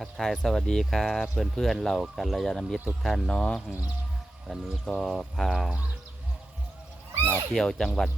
ทักทายสวัสดีครับเพื่อนเพื่อนเหล่ากัลยาณมิตรทุกท่านเนาะวันนี้ก็พา มาเที่ยวจังหวัด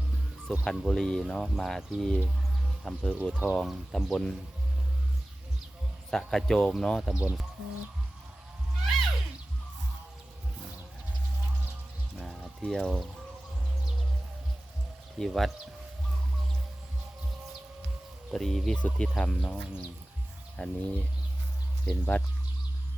สุพรรณบุรีเนาะมาที่อำเภออู่ทองตำบลสะกระโจมเนาะตำบลมาเที่ยว ที่วัด ตรีวิสุทธิธรรมเนาะอันนี้ เป็นวัด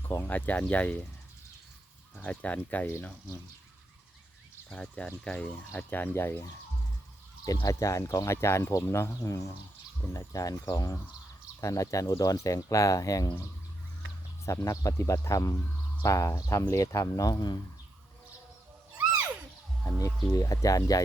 ของอาจารย์ใหญ่ อาจารย์ไก่เนาะอืมพระอาจารย์ไก่ อาจารย์ใหญ่ เป็นอาจารย์ของอาจารย์ผมเนาะเป็นอาจารย์ของท่านอาจารย์อุดรแสงกล้าแห่งสำนักปฏิบัติธรรมป่าธรรมเลธรรมเนาะอันนี้คืออาจารย์ใหญ่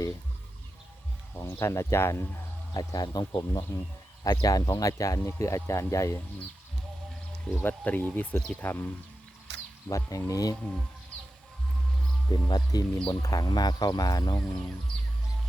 ของท่านอาจารย์อาจารย์ของผมเนาะอาจารย์ของอาจารย์นี่คืออาจารย์ใหญ่ คือวัดตรีวิสุทธิธรรม วัดแห่งนี้เป็นวัดที่มีมนขลังมากเข้ามานาะอืม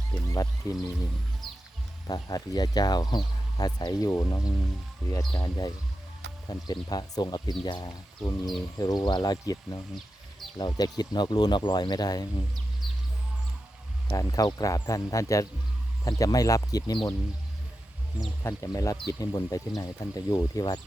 เป็นวัดที่มีพระอริยเจ้าอาศัยอยู่นาะอืมคืออาจารย์ใหญ่ ท่านเป็นพระทรงอภิญญา ผู้มีรู้วาลกิจนาะอืมเราจะคิดนอกลู่นอกรอยไม่ได้ การเข้ากราบท่านท่านจะท่านจะไม่รับกิจนิมนต์ท่านจะไม่รับกิจนิมนต์ไปที่ไหน ท่านจะอยู่ที่วัด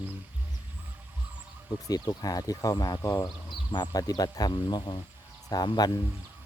ลูกศิษย์ลูกหาที่เข้ามาก็มาปฏิบัติธรรมเนาะสามวัน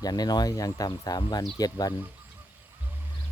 อย่างน้อยๆอย่างต่ำสามวันเจ็ดวัน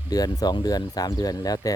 เดือนสองเดือนสามเดือนแล้วแต่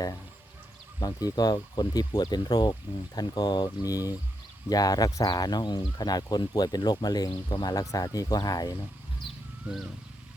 บางทีก็คนที่ป่วยเป็นโรค ท่านก็มียารักษาเนาะอืมขนาดคนป่วยเป็นโรคมะเร็งก็มารักษาที่นี่ก็หายเนาะนี่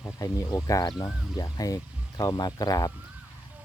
ถ้าใครมีโอกาสเนาะอยากให้เข้ามากราบ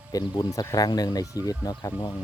เป็นบุญสักครั้งหนึ่งในชีวิตเนาะครับน้อง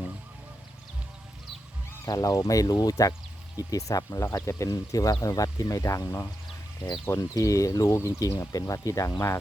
ถ้าเราไม่รู้จัก กิตติศัพท์เราอาจจะเป็นที่ว่าเออวัดที่ไม่ดังเนาะแต่คนที่รู้จริงๆอะเป็นวัดที่ดังมาก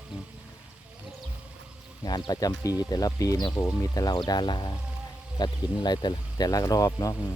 งานประจำปีแต่ละปีเนี่ยโหมีแต่เหล่าดารากระถินอะไรแต่ละแต่ละรอบเนาะอืม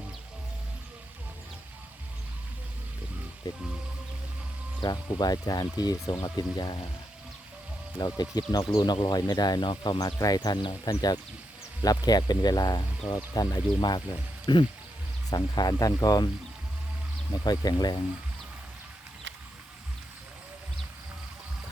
เป็นเป็นพระครูบาอาจารย์ที่ทรงอภิญญา เราจะคิดนอกลู่นอกรอยไม่ได้เนาะเข้ามาใกล้ท่านเนาะท่านจะรับแขกเป็นเวลา เพราะท่านอายุมากเลย สังขารท่านก็ ไม่ค่อยแข็งแรง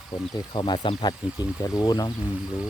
คนที่เข้ามาสัมผัสจริง ๆ จะรู้เนาะรู้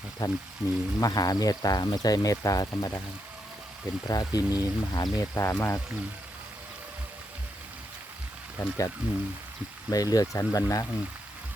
ว่าท่านมีมหาเมตตาไม่ใช่เมตตาธรรมดา เป็นพระที่มีมหาเมตตามากท่านจะอืมไม่เลือกชั้นวรรณะ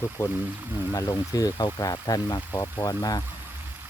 ทุกคนมมาลงชื่อเข้ากราบท่านมาขอพรมา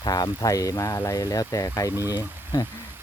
ถามไถ่มาอะไรแล้วแต่ใครมี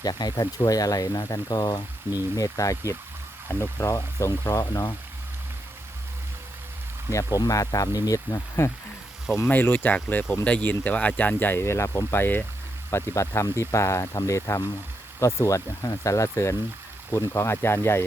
อยากให้ท่านช่วยอะไรนะ ท่านก็มีเมตตาจิต อนุเคราะห์สงเคราะห์เนาะเนี่ยผมมาตามนิมิตนะผมไม่รู้จักเลยผมได้ยิน แต่ว่าอาจารย์ใหญ่เวลาผมไปปฏิบัติธรรมที่ป่าทำเลธรรม ก็สวดสรรเสริญคุณของอาจารย์ใหญ่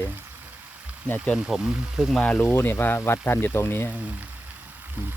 เนี่ยจนผมเพิ่งมารู้เนี่ยว่าวัดท่านอยู่ตรงนี้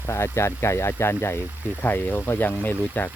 พระอาจารย์ไก่อาจารย์ใหญ่คือใครผมก็ยังไม่รู้จัก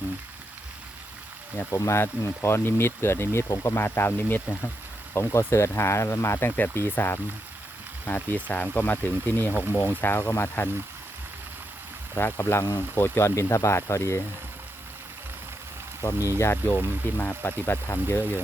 เนี่ยผมมาพอนิมิตเกิดนิมิต ผมก็มาตามนิมิตนะครับ ผมก็เสิร์ชหามาตั้งแต่ตีสามมาตีสามก็มาถึงที่นี่หกโมงเช้าก็มาทัน พระกำลังโคจรบินทบาทพอดี ก็มีญาติโยมที่มาปฏิบัติธรรมเยอะอยู่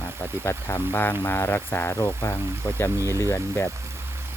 มาปฏิบัติธรรมบ้างมารักษาโรคบ้างก็จะมีเรือนแบบ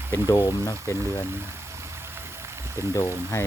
เป็นโดมนะเป็นเรือน เป็นโดมให้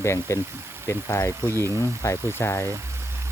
แบ่งเป็นเป็นฝ่ายผู้หญิงฝ่ายผู้ชาย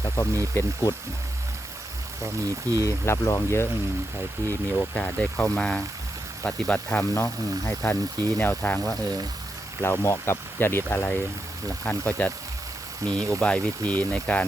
แล้วก็มีเป็นกุฏ ก็มีที่รับรองเยอะใครที่มีโอกาสได้เข้ามาปฏิบัติธรรมเนาะให้ท่านชี้แนวทางว่าเออเราเหมาะกับจริตอะไรล้วท่านก็จะมีอุบายวิธีในการ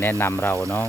แนะนำเราเนาะ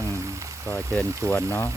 ก็เชิญชวนเนาะ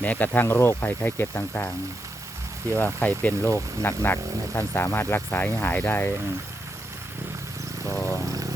แม้กระทั่งโรคภัยไข้เจ็บต่างๆ ที่ว่าใครเป็นโรคหนักๆท่านสามารถรักษาให้หายได้ก็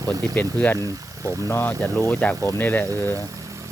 คนที่เป็นเพื่อนผมเนาะจะรู้จากผมนี่แหละเออ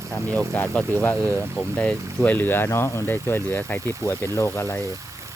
ถ้ามีโอกาสก็ถือว่าเออ ผมได้ช่วยเหลือเนาะได้ช่วยเหลือใครที่ป่วยเป็นโรคอะไร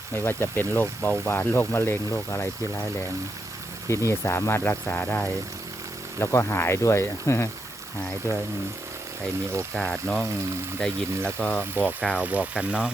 ไม่ว่าจะเป็นโรคเบาหวานโรคมะเร็งโรคอะไรที่ร้ายแรงที่นี่สามารถรักษาได้ แล้วก็หายด้วย หายด้วยใครมีโอกาสเนาะได้ยินแล้วก็บอกกล่าวบอกกันเนาะ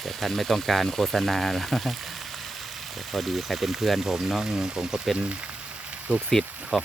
แต่ท่านไม่ต้องการโฆษณาแต่พอดีใครเป็นเพื่อนผมเนาะผมก็เป็น ลูกศิษย์ของ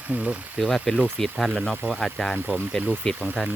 ถือว่าเป็นลูกศิษย์ท่านแล้วเนาะเพราะว่าอาจารย์ผมเป็นลูกศิษย์ของท่าน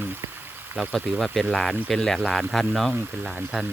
เราก็ถือว่าเป็นหลานเป็นแหละหลานท่านเนาะเป็นหลานท่าน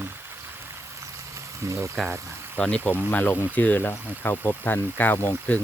มีโอกาส ตอนนี้ผมมาลงชื่อแล้วเข้าพบท่านเก้าโมงครึ่ง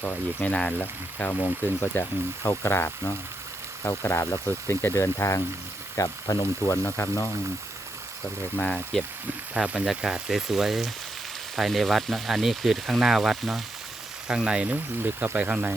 ก็อีกไม่นานแล้วเก้าโมงครึ่งก็จะเข้ากราบเนาะเข้ากราบแล้วถึงจะเดินทางกับพนมทวนนะครับน้องก็เลยมาเก็บภาพบรรยากาศสวยๆภายในวัดเนาะอันนี้คือข้างหน้าวัดเนาะ ข้างในนึกลึกเข้าไปข้างใน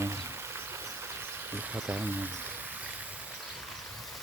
ลึกเข้าไปข้างใน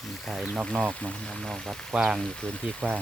มีภายนอกๆเนาะนอกๆวัดกว้างอยู่พื้นที่กว้าง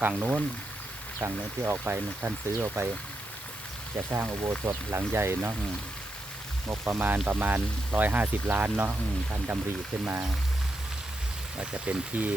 ฝั่งนู้นฝั่งนู้นที่ออกไปท่านซื้อออกไป จะสร้างอุโบสถหลังใหญ่เนาะอืมงบประมาณประมาณร้อยห้าสิบล้านเนาะอืมท่านดำริขึ้นมาว่าจะเป็นที่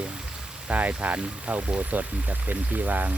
ใต้ฐานเท่าโบสถจะเป็นที่วาง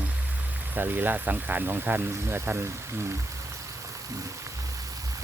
สรีระสังขารของท่านเมื่อท่านอืม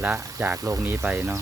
ละจากโลกนี้ไปเนาะ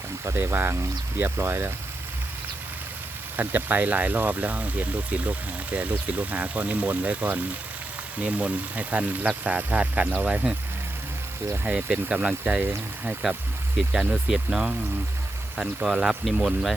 ท่านก็ได้วางเรียบร้อยแล้ว ท่านจะไปหลายรอบแล้วเห็นลูกศิษย์ลูกหา แต่ลูกศิษย์ลูกหาก็นิมนต์ไว้ก่อน นิมนต์ให้ท่านรักษาธาตุขันเอาไว้ เพื่อให้เป็นกำลังใจให้กับศิษยานุศิษย์เนาะท่านก็รับนิมนต์ไว้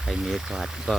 ใครมีโอกาสก็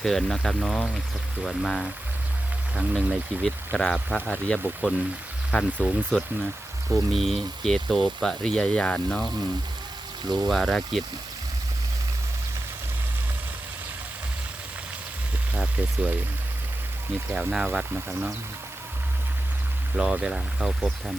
เกินนะครับเนาะสักส่วนมา ครั้งหนึ่งในชีวิตกราบพระอริยบุคคลขั้นสูงสุดนะผู้มีเจโตปริยญาณเนาะอืมรู้วารกิจภาพสวยๆมีแถวหน้าวัดนะครับเนาะรอเวลาเข้าพบท่าน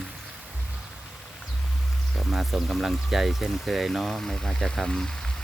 ก็มาส่งกำลังใจเช่นเคยเนาะไม่ว่าจะทำ